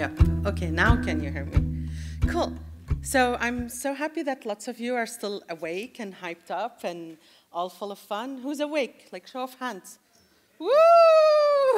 Yep. Okay, now can you hear me? Cool. So I'm so happy that lots of you are still awake and hyped up and all full of fun. Who's awake? Like, show of hands. Woo!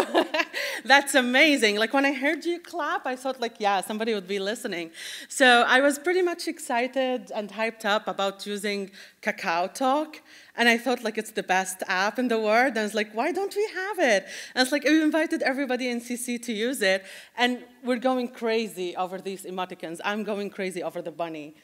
That's amazing. Like when I heard you clap, I thought like, yeah, somebody would be listening. So I was pretty much excited and hyped up about using Kakao Talk. And I thought like it's the best app in the world. And I was like, why don't we have it? And it's like we invited everybody in CC to use it. And we're going crazy over these emoticons. I'm going crazy over the bunny.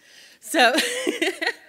So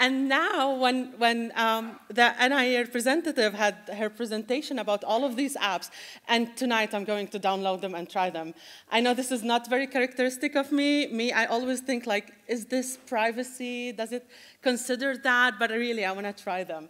And now, when, when um, the NIA representative had her presentation about all of these apps, and tonight I'm going to download them and try them. I know this is not very characteristic of me. Me, I always think like, is this privacy? Does it consider that? But really, I want to try them.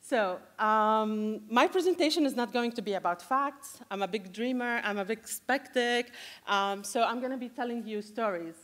So um, my presentation is not going to be about facts. I'm a big dreamer. I'm a big skeptic. Um, so I'm going to be telling you stories.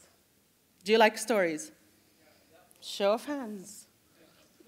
Do you like stories? Show of hands.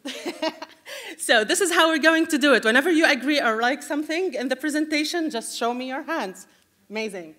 so this is how we're going to do it. Whenever you agree or like something in the presentation, just show me your hands. Amazing.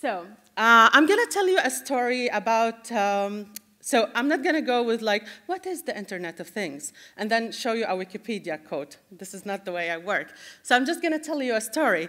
So uh, I'm going to tell you a story about, um, so I'm not going to go with like, what is the Internet of Things? And then show you a Wikipedia quote. This is not the way I work. So I'm just going to tell you a story.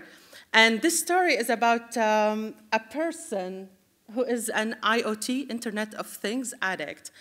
And this story is about um, a person who is an IoT, Internet of Things addict.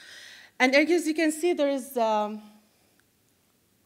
And as you can see, there is um,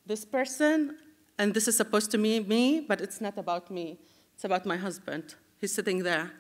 this person, and this is supposed to be me, but it's not about me. It's about my husband. He's sitting there,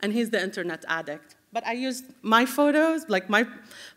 and he's the internet addict. But I used my photos, like my,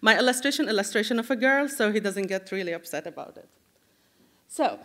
my illustration, illustration of a girl, so he doesn't get really upset about it. So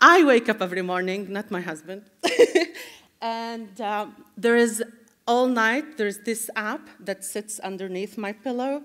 I wake up every morning, not my husband, and um, there is all night, there's this app that sits underneath my pillow,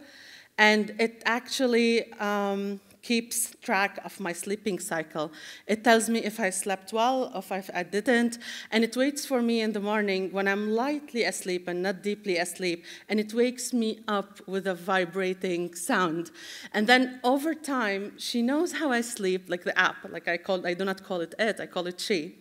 and it actually um, keeps track of my sleeping cycle. It tells me if I slept well or if I didn't, and it waits for me in the morning when I'm lightly asleep and not deeply asleep, and it wakes me up with a vibrating sound. And then over time, she knows how I sleep, like the app, like I call, I do not call it it, I call it she.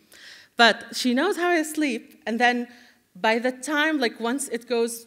But she knows how I sleep, and then by the time, like once it goes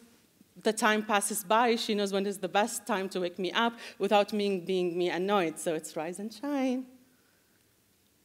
the time passes by, she knows when is the best time to wake me up without me being me annoyed. So it's rise and shine.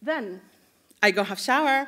Then I go have shower,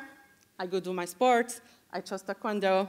I go do my sports, I chose Taekwondo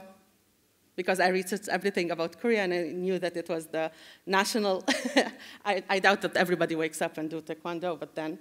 because I researched everything about Korea and I knew that it was the national, I, I, doubt that everybody wakes up and do Taekwondo, but then,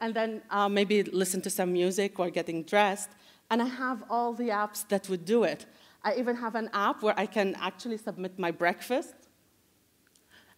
and then uh, maybe listen to some music or getting dressed, and I have all the apps that would do it. I even have an app where I can actually submit my breakfast.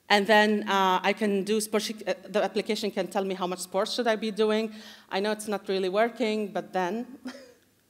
And then uh, I can do sports, uh, the application can tell me how much sports should I be doing. I know it's not really working, but then.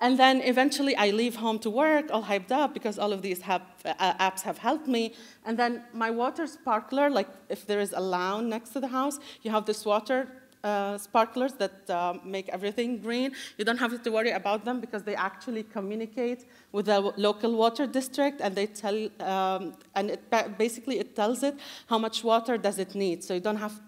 and then eventually I leave home to work, all hyped up because all of these have, uh, apps have helped me. And then my water sparkler, like if there is a lawn next to the house, you have this water uh, sparklers that uh, make everything green. You don't have to worry about them because they actually communicate with the local water district and they tell, um, and it basically it tells it how much water does it need. So you don't have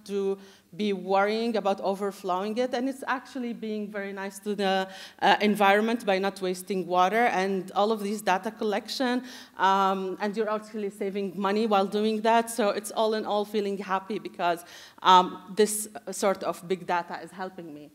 to be worrying about overflowing it, and it's actually being very nice to the uh, environment by not wasting water and all of these data collection, um, and you're actually saving money while doing that. So it's all in all feeling happy because um, this sort of big data is helping me.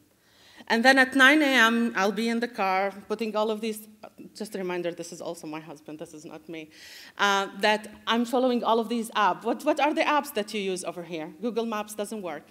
And then at 9 a.m., I'll be in the car putting all of these, just a reminder, this is also my husband, this is not me, uh, that I'm following all of these apps. What, what are the apps that you use over here? Google Maps doesn't work.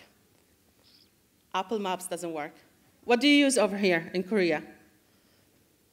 Apple Maps doesn't work. What do you use over here in Korea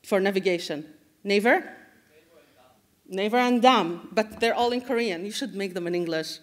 for navigation? Naver? Naver and Daum, but they're all in Korean. You should make them in English.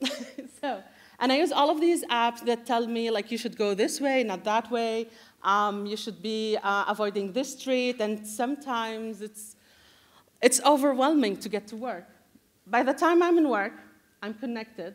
so, and I use all of these apps that tell me like you should go this way, not that way. Um, you should be uh, avoiding this street, and sometimes it's it's overwhelming to get to work. By the time I'm in work, I'm connected.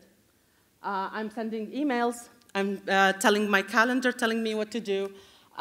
Uh, I'm sending emails. I'm uh, telling my calendar, telling me what to do.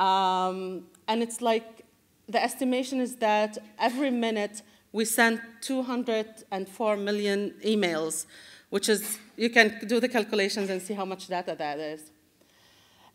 Um, and it's like the estimation is that every minute we send 204 million emails, which is, you can do the calculations and see how much data that is.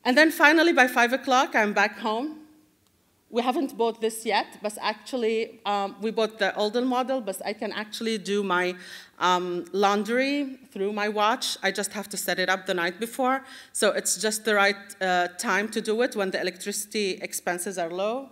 And then finally, by 5 o'clock, I'm back home. We haven't bought this yet, but actually um, we bought the older model, but I can actually do my um, laundry through my watch. I just have to set it up the night before. So it's just the right uh, time to do it when the electricity expenses are low.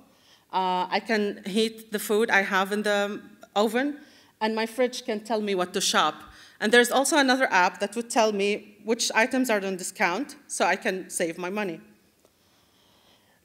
Uh, I can heat the food I have in the oven, and my fridge can tell me what to shop. And there's also another app that would tell me which items are on discount so I can save my money.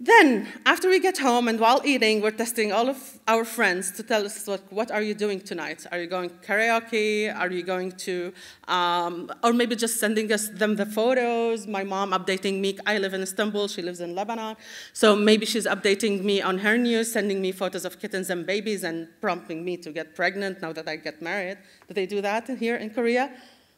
Then, after we get home and while eating, we're testing all of our friends to tell us what, are you doing tonight? Are you going karaoke? Are you going to, um, or maybe just sending us them the photos? My mom updating me. I live in Istanbul. She lives in Lebanon. So maybe she's updating me on her news, sending me photos of kittens and babies and prompting me to get pregnant now that I get married. Do they do that here in Korea?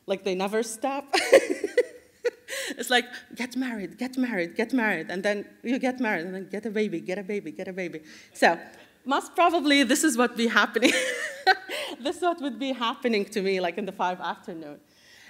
Like they never stop? it's like, get married, get married, get married, and then you get married, and then get a baby, get a baby, get a baby. So, most probably this is what be happening. this is what would be happening to me, like in the five afternoon.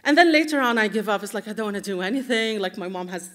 And then later on, I give up. It's like, I don't want to do anything. Like, my mom has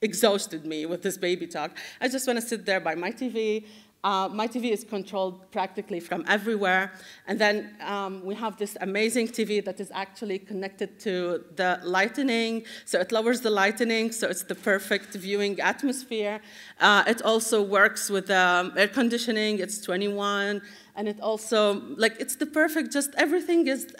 exhausted me with this baby talk. I just want to sit there by my TV, uh, my TV is controlled practically from everywhere. And then um, we have this amazing TV that is actually connected to the lightning. So it lowers the lightning, so it's the perfect viewing atmosphere. Uh, it also works with um, air conditioning, it's 21. And it also, like, it's the perfect, just everything is,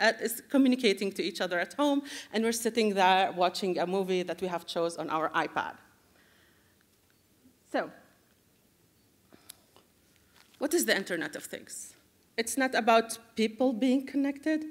uh, is communicating to each other at home. And we're sitting there watching a movie that we have chose on our iPad. So, what is the Internet of Things? It's not about people being connected.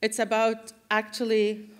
It's about actually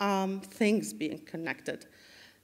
um, things being connected,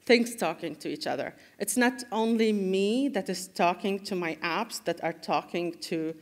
things talking to each other. It's not only me that is talking to my apps that are talking to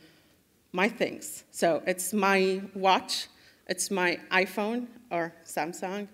my things. So it's my watch, it's my iPhone or Samsung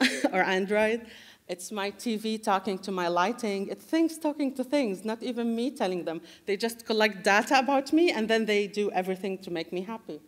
or Android, it's my TV talking to my lighting. It's things talking to things, not even me telling them. They just collect data about me and then they do everything to make me happy.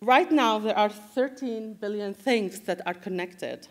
Right now, there are 13 billion things that are connected.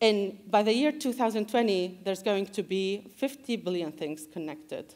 And by the year 2020, there's going to be 50 billion things connected.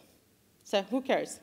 So who cares?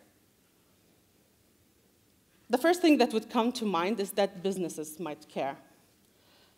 The first thing that would come to mind is that businesses might care.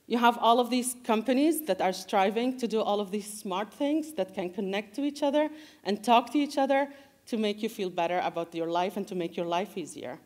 You have all of these companies that are striving to do all of these smart things that can connect to each other and talk to each other to make you feel better about your life and to make your life easier.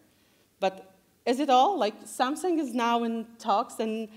But is it all? Like Samsung is now in talks and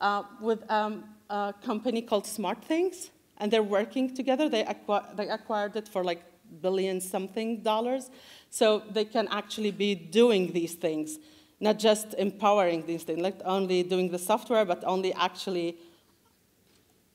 uh, with um, a company called SmartThings, and they're working together. They, acqu they acquired it for like billion something dollars, so they can actually be doing these things not just empowering these things, not only doing the software, but only actually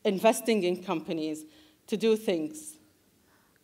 investing in companies to do things.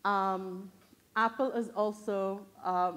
Um, Apple is also, uh,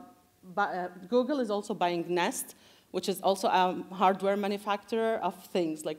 uh, Google is also buying Nest, which is also a hardware manufacturer of things like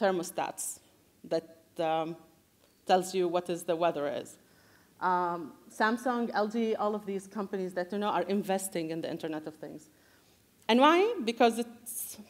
thermostats that um, tells you what is the weather is. Um, Samsung, LG, all of these companies that you know are investing in the Internet of Things. And why? Because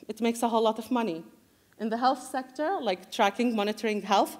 it makes a whole lot of money. In the health sector, like tracking, monitoring health,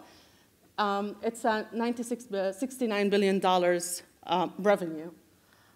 um, it's a 96, uh, $69 billion um, revenue.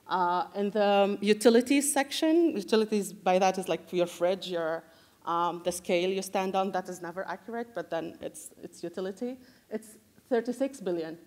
Uh, in the utilities section, utilities by that is like your fridge, your, um, the scale you stand on, that is never accurate, but then it's, it's utility. It's 36 billion.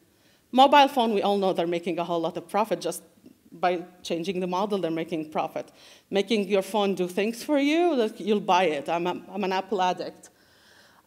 Mobile phone, we all know they're making a whole lot of profit just by changing the model, they're making profit. Making your phone do things for you, you'll buy it. I'm, a, I'm an Apple addict.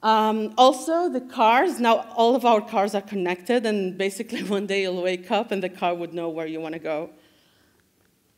Um, also, the cars, now all of our cars are connected, and basically one day you'll wake up and the car would know where you want to go.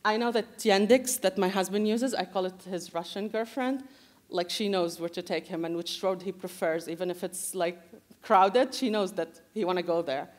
I know that Yandex, that my husband uses, I call it his Russian girlfriend, like she knows where to take him and which road he prefers. Even if it's like crowded, she knows that he want to go there.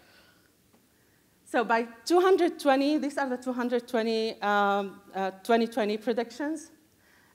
So by 220, these are the 220 um, uh, 2020 predictions.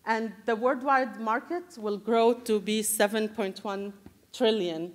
And the worldwide market will grow to be 7.1 trillion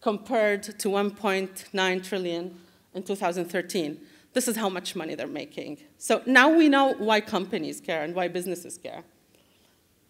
compared to 1.9 trillion in 2013. This is how much money they're making. So now we know why companies care and why businesses care.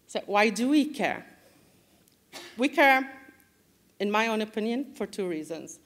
So why do we care? We care, in my own opinion, for two reasons.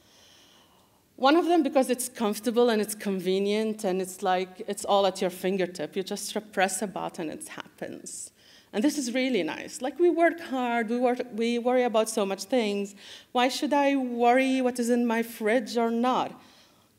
One of them because it's comfortable and it's convenient and it's like it's all at your fingertip. You just press a button, it happens. And this is really nice. Like we work hard, we, work, we worry about so much things. Why should I worry what is in my fridge or not?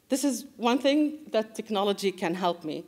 This is one thing that technology can help me.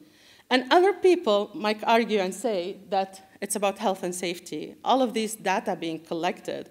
And other people might argue and say that it's about health and safety. All of these data being collected,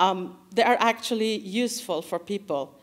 um, they are actually useful for people.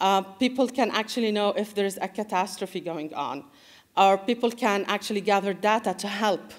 Uh, people can actually know if there's a catastrophe going on, or people can actually gather data to help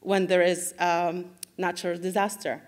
when there is um, natural disaster.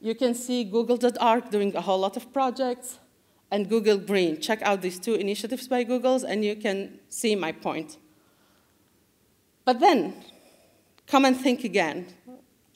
You can see Google.org doing a whole lot of projects, and Google Green. Check out these two initiatives by Google's, and you can see my point. But then, come and think again.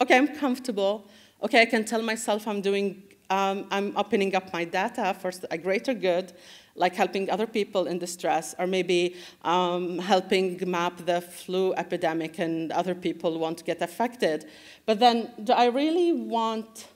Okay, I'm comfortable. Okay, I can tell myself I'm doing, um, I'm opening up my data for a greater good, like helping other people in distress, or maybe um, helping map the flu epidemic and other people won't get affected. But then, do I really want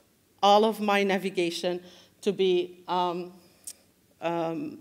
all of my navigation to be um, um,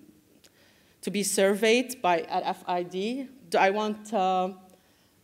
to be surveyed by RFID? Do I want uh,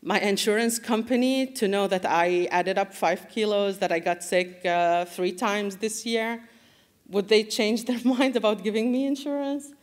my insurance company to know that I added up five kilos, that I got sick uh, three times this year? Would they change their mind about giving me insurance?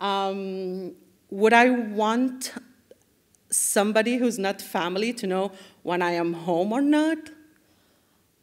Um, would I want somebody who's not family to know when I am home or not?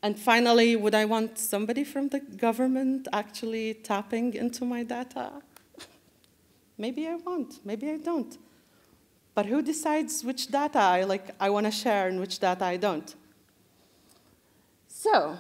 And finally, would I want somebody from the government actually tapping into my data? maybe I want, maybe I don't. But who decides which data I, like, I want to share and which data I don't? So,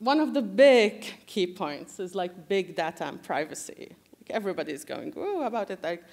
one of the big key points is like big data and privacy. Like everybody's going, "Ooh, about it." Like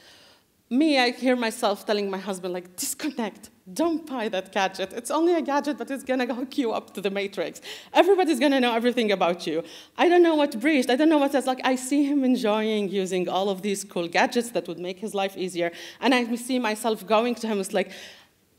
me, I hear myself telling my husband, like, disconnect. Don't buy that gadget. It's only a gadget, but it's gonna hook you up to the matrix. Everybody's gonna know everything about you. I don't know what breached. I don't know what that's like. I see him enjoying using all of these cool gadgets that would make his life easier. And I see myself going to him, it's like,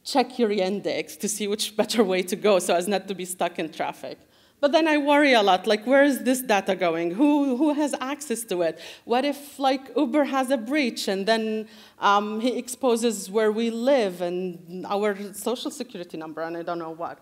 check your Yandex to see which better way to go so as not to be stuck in traffic. But then I worry a lot, like where is this data going? Who, who has access to it? What if like Uber has a breach and then um, he exposes where we live and our social security number and I don't know what.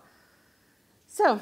So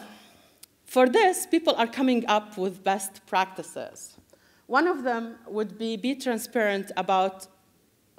for this, people are coming up with best practices. One of them would be be transparent about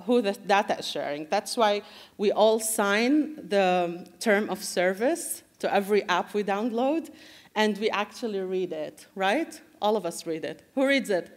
who the data is sharing. That's why we all sign the term of service to every app we download and we actually read it, right? All of us read it. Who reads it?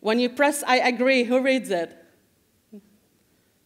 When you press I agree, who reads it?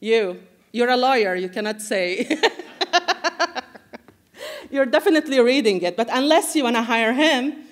You. You're a lawyer, you cannot say. You're definitely reading it, but unless you want to hire him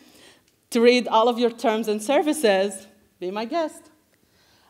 to read all of your terms and services, be my guest.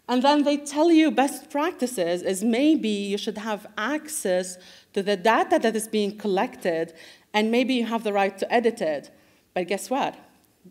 And then they tell you best practices is maybe you should have access to the data that is being collected and maybe you have the right to edit it. But guess what?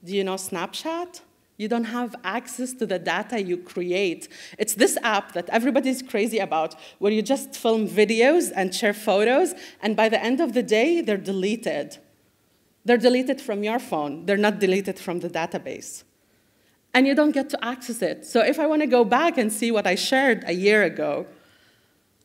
Do you know Snapchat? You don't have access to the data you create. It's this app that everybody's crazy about, where you just film videos and share photos, and by the end of the day, they're deleted. They're deleted from your phone, they're not deleted from the database. And you don't get to access it. So if I want to go back and see what I shared a year ago,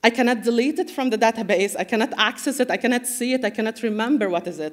I cannot delete it from the database. I cannot access it. I cannot see it. I cannot remember what is it.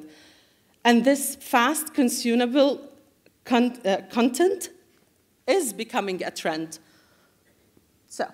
And this fast consumable con uh, content is becoming a trend. So,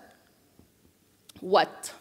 what?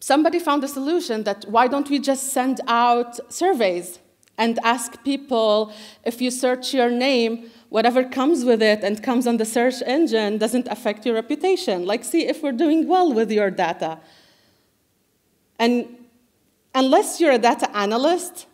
Somebody found a solution that why don't we just send out surveys and ask people if you search your name, whatever comes with it and comes on the search engine doesn't affect your reputation. Like, see if we're doing well with your data. And unless you're a data analyst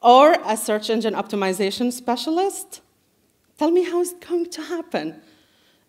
or a search engine optimization specialist, tell me how it's going to happen.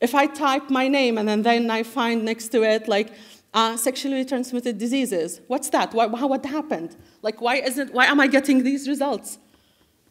If I type my name and then, I find next to it like uh, sexually transmitted diseases, what's that? Why, what happened? Like, why, isn't, why am I getting these results?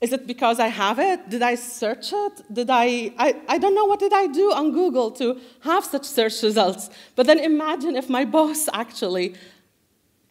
Is it because I have it? Did I search it? Did I, I, I don't know what did I do on Google to have such search results. But then imagine if my boss actually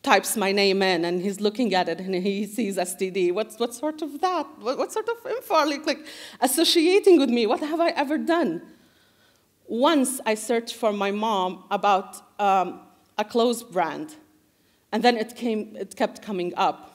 types my name in and he's looking at it and he sees STD. What's, what sort of that? What, what sort of info like associating with me? What have I ever done? Once I searched for my mom about um, a clothes brand, and then it, came, it kept coming up.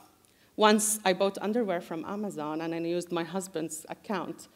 Once I bought underwear from Amazon and I used my husband's account.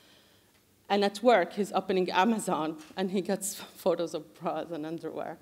And at work, he's opening Amazon and he gets photos of bras and underwear.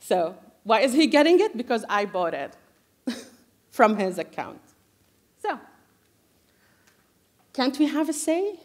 So, why is he getting it? Because I bought it from his account. So, can't we have a say?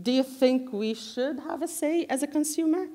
Do you think we should have a say as a consumer?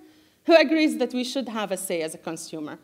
Who agrees that we should have a say as a consumer?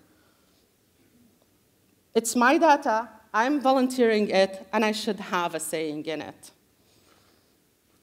It's my data, I'm volunteering it, and I should have a saying in it.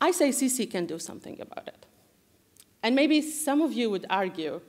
I say CC can do something about it. And maybe some of you would argue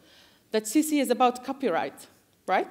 that CC is about copyright, right?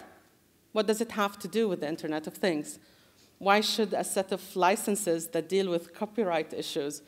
What does it have to do with the Internet of Things? Why should a set of licenses that deal with copyright issues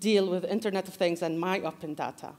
deal with Internet of Things and my open data?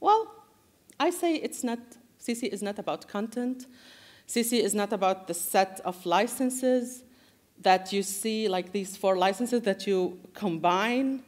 Well, I say it's not, CC is not about content. CC is not about the set of licenses that you see, like these four licenses that you combine.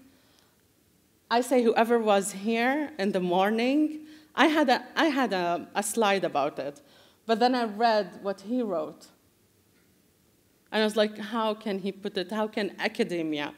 I say whoever was here in the morning, I had a, I had a, a slide about it, but then I read what he wrote. And I was like, how can he put it? How can academia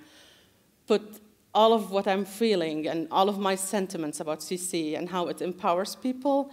put all of what I'm feeling and all of my sentiments about CC and how it empowers people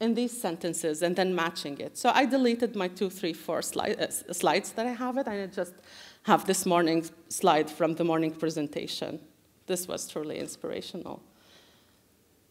in these sentences and then matching it. So I deleted my two, three, four slide, uh, slides that I have it, and I just have this morning slide from the morning presentation. This was truly inspirational.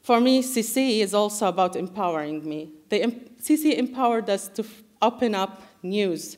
For me, CC is also about empowering me. The, CC empowered us to open up news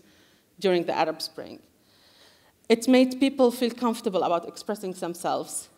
during the Arab Spring. It made people feel comfortable about expressing themselves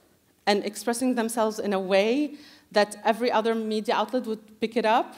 and expressing themselves in a way that every other media outlet would pick it up.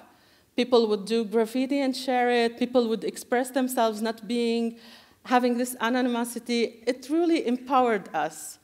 People would do graffiti and share it. People would express themselves not being, having this anonymity. It really empowered us.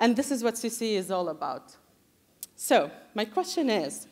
And this is what CC is all about. So my question is,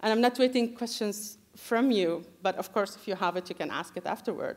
and I'm not waiting questions from you, but of course, if you have it, you can ask it afterward.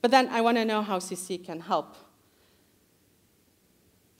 But then I want to know how CC can help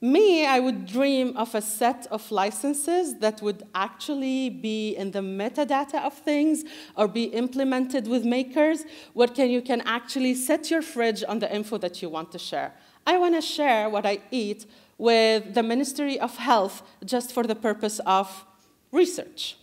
me, I would dream of a set of licenses that would actually be in the metadata of things or be implemented with makers, where can, you can actually set your fridge on the info that you want to share. I want to share what I eat with the Ministry of Health just for the purpose of research.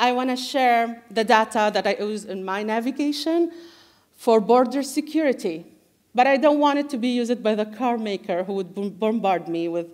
I want to share the data that I use in my navigation for border security but I don't want it to be used by the car maker who would bombard me with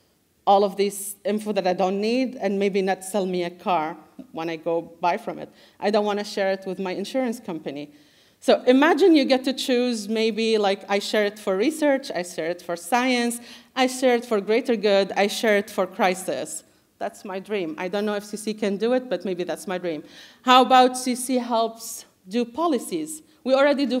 all of this info that I don't need and maybe not sell me a car when I go buy from it. I don't want to share it with my insurance company. So imagine you get to choose maybe like I share it for research, I share it for science, I share it for greater good, I share it for crisis. That's my dream. I don't know if CC can do it, but maybe that's my dream. How about CC helps do policies? We already do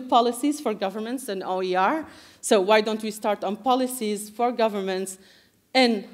policies for governments and OER, so why don't we start on policies for governments in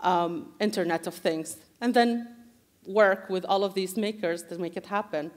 um, Internet of Things, and then work with all of these makers to make it happen.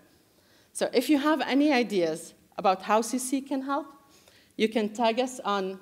So if you have any ideas about how CC can help, you can tag us on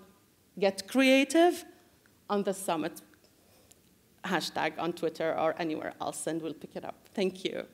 Get Creative on the Summit hashtag on Twitter or anywhere else, and we'll pick it up. Thank you.